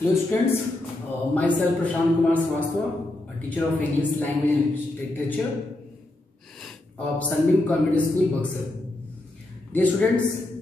Hello students, uh, myself Prashant Kumar Srivastava, a teacher of English language and literature of Sunbeam Convent School, Buxar. Dear students,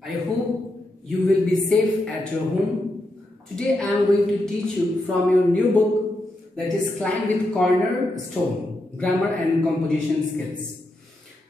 I hope you will be safe at your home. Today I am going to teach you from your new book that is Climb with Cornerstone, Grammar and Composition Skills.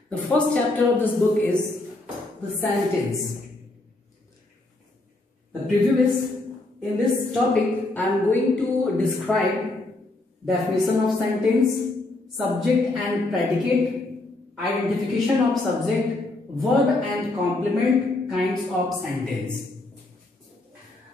The first chapter of this book is the sentence. The preview is in this topic I am going to describe definition of sentence, subject and predicate, identification of subject, verb and complement kinds of sentence.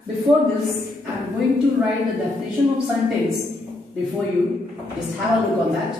Before this I am going to write the definition of sentence before you just have a look on that.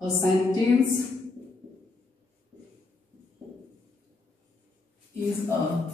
A sentence is a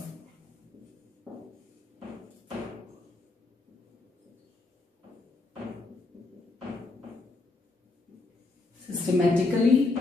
systematically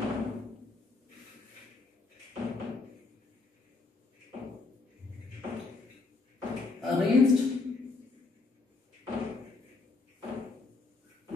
arranged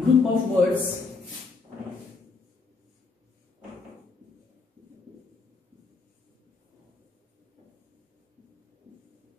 group of words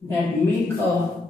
that make a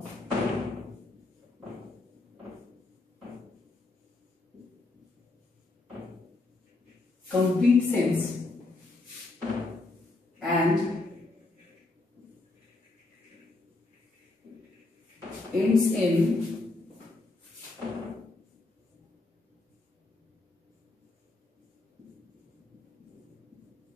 complete sense and ends in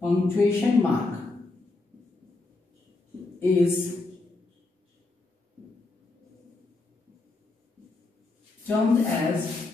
punctuation mark is termed as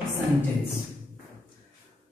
a sentence.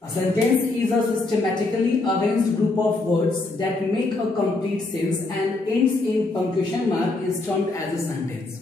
A sentence is a systematically arranged group of words that make a complete sense and ends in punctuation mark is termed as a sentence.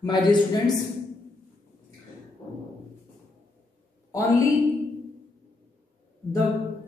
My dear students, only the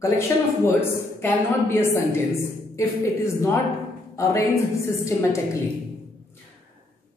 collection of words cannot be a sentence if it is not arranged systematically.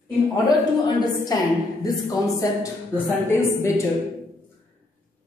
In order to understand this concept, the sentence better,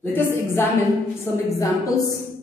let us examine some examples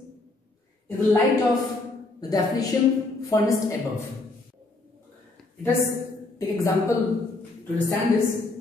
in the light of the definition furnished above. Let us take example to understand this.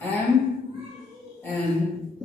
Am an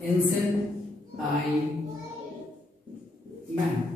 ancient I man.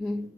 Mm-hmm.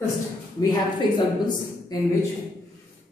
Just we have three examples in which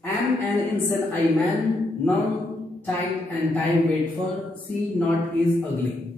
am an insect I man, none, time and time wait for, see not is ugly.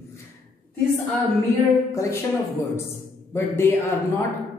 These are mere collection of words, but they are not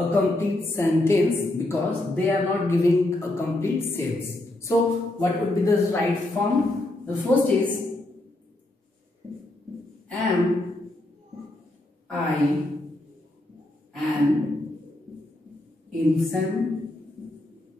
a complete sentence because they are not giving a complete sense. So what would be the right form? The first is am I an insane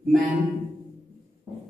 man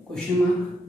question mark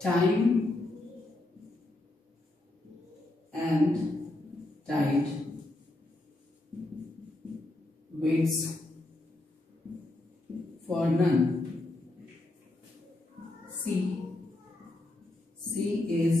time and tide waits for none C C is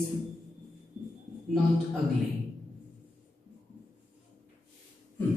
not ugly hmm.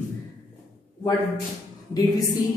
what did we see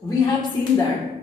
we have seen that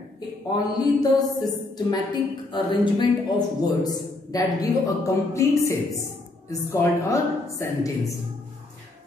only the systematic arrangement of words that give a complete sense is called a sentence.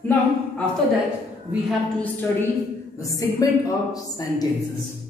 Now, after that, we have to study the segment of sentences.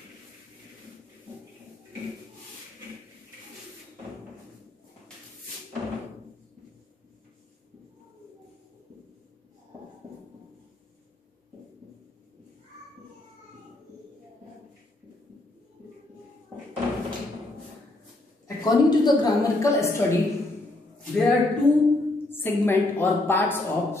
According to the grammatical study, there are two segment or parts of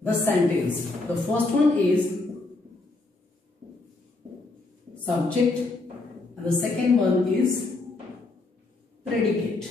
the sentence. The first one is subject and the second one is predicate.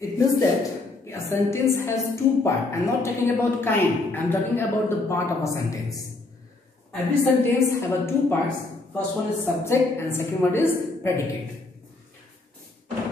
It means that a sentence has two parts. I'm not talking about kind. I'm talking about the part of a sentence. Every sentence have a two parts First one is subject and second one is predicate.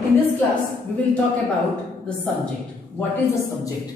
In this class, we will talk about the subject. What is the subject?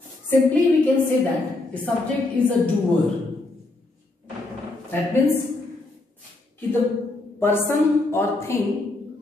Simply, we can say that a subject is a doer. That means the person or thing,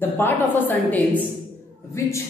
the part of a sentence which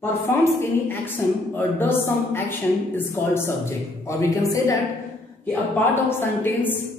performs any action or does some action is called subject. Or we can say that a part of sentence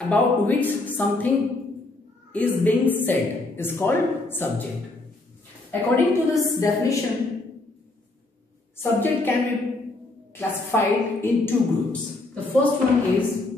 about which something is being said is called subject. According to this definition, subject can be classified in two groups. The first one is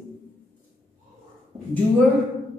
doer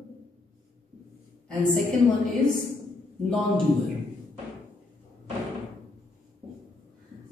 and second one is non-doer.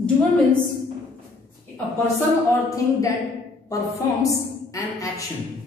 Doer means a person or thing that performs an action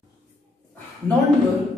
non-doer,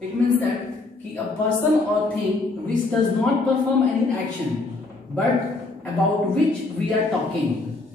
it means that a person or thing which does not perform any action but about which we are talking.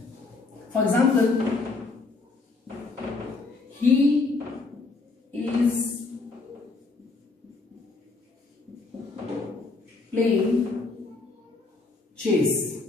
For example, he is playing chess.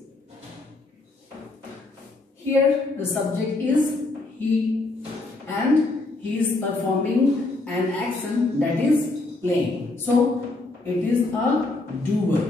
Here the subject is he and he is performing an action that is playing. So it is a doer.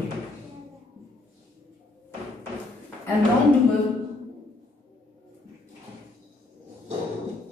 And non-doer,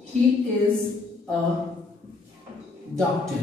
he is a doctor.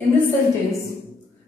In this sentence,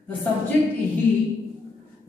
the subject he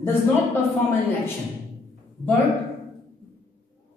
does not perform any action, but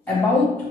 about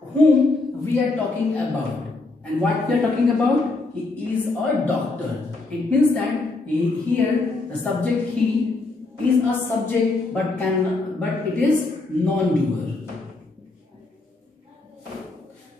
whom we are talking about. And what we are talking about? He is a doctor. It means that he, here the subject he is a subject but can but it is non-doer.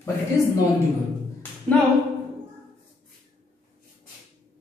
But it is non-doer. Now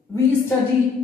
we study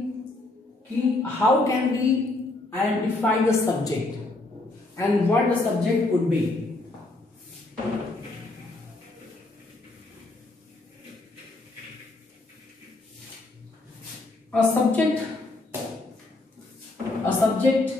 how can we identify the subject and what the subject would be. A subject, a subject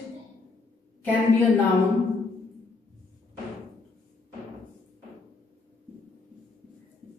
can be a noun,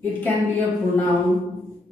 it can be a pronoun,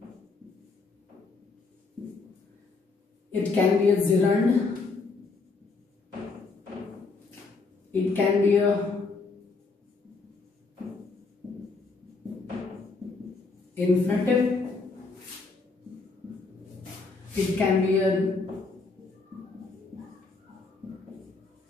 it can be a gerund, it can be a infinitive it can be an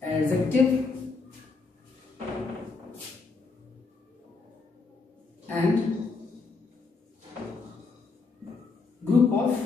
adjective and group of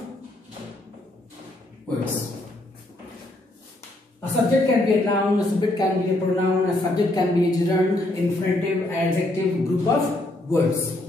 words. A subject can be a noun, a subject can be a pronoun, a subject can be a gerund, infinitive, adjective, group of words.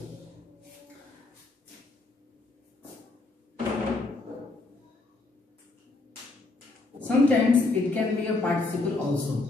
Sometimes it can be a participle also.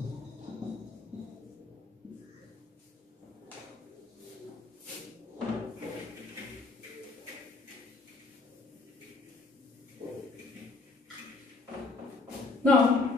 Now,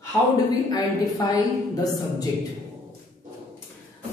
how do we identify the subject?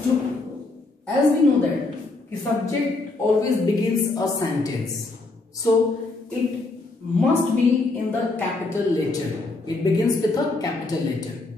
To, as we know that the subject always begins a sentence. So, it must be in the capital letter. It begins with a capital letter.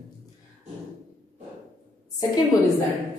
Second one is that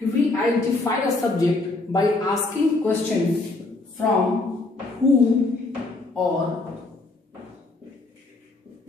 we identify a subject by asking question from who or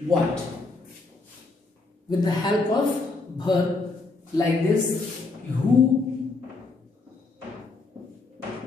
what with the help of verb like this who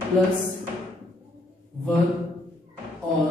plus verb or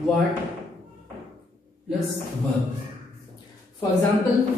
what plus verb for example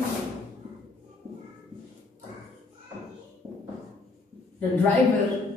the driver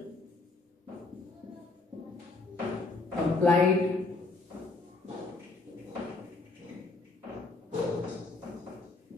applied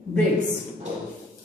brakes.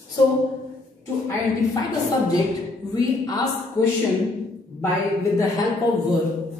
So to identify the subject, we ask question by with the help of verb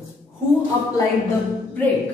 who applied the brake.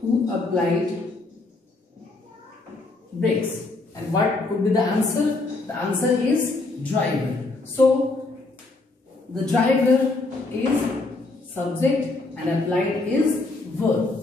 Who applied brakes and what would be the answer? The answer is driver. So the driver is subject and applied is verb.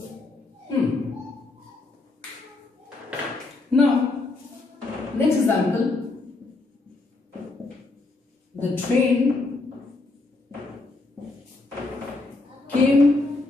Hmm. Now, next example. The train came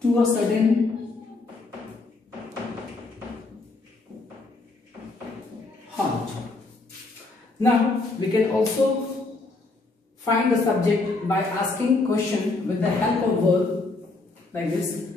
to a sudden halt. Now we can also find the subject by asking question with the help of verb like this.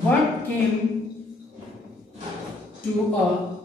What came to a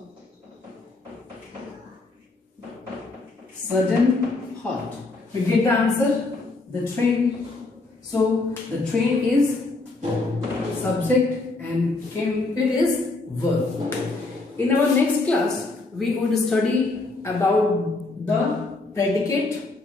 sudden halt? We get the answer. The train. So the train is subject and came it is verb. In our next class, we would study about the predicate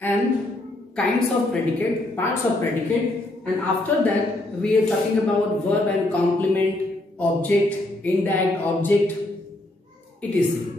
and kinds of predicate, parts of predicate and after that we are talking about verb and complement, object, indirect object, etc.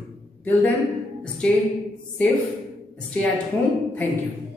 Till then stay safe, stay at home. Thank you.